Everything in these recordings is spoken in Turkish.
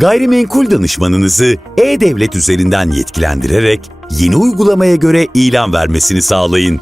Gayrimenkul danışmanınızı e-devlet üzerinden yetkilendirerek yeni uygulamaya göre ilan vermesini sağlayın.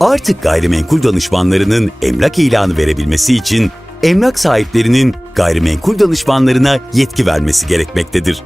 Artık gayrimenkul danışmanlarının emlak ilanı verebilmesi için emlak sahiplerinin gayrimenkul danışmanlarına yetki vermesi gerekmektedir.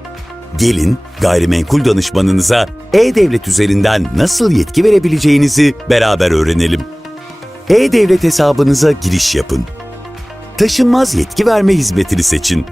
Gelin gayrimenkul danışmanınıza e-devlet üzerinden nasıl yetki verebileceğinizi beraber öğrenelim. E-devlet hesabınıza giriş yapın. Taşınmaz yetki verme hizmetini seçin.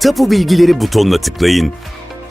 Tapu bilgileri butonuna tıklayın.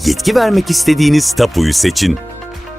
Yetki vermek istediğiniz tapuyu seçin.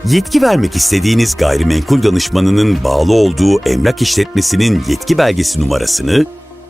Yetki vermek istediğiniz gayrimenkul danışmanının bağlı olduğu emlak işletmesinin yetki belgesi numarasını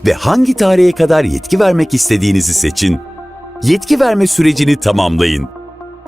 ve hangi tarihe kadar yetki vermek istediğinizi seçin. Yetki verme sürecini tamamlayın.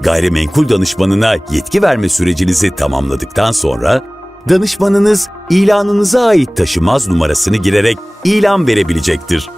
Gayrimenkul danışmanına yetki verme sürecinizi tamamladıktan sonra danışmanınız ilanınıza ait taşımaz numarasını girerek ilan verebilecektir.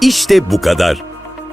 İşte bu kadar.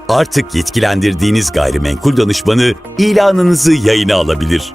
Artık yetkilendirdiğiniz gayrimenkul danışmanı ilanınızı yayına alabilir.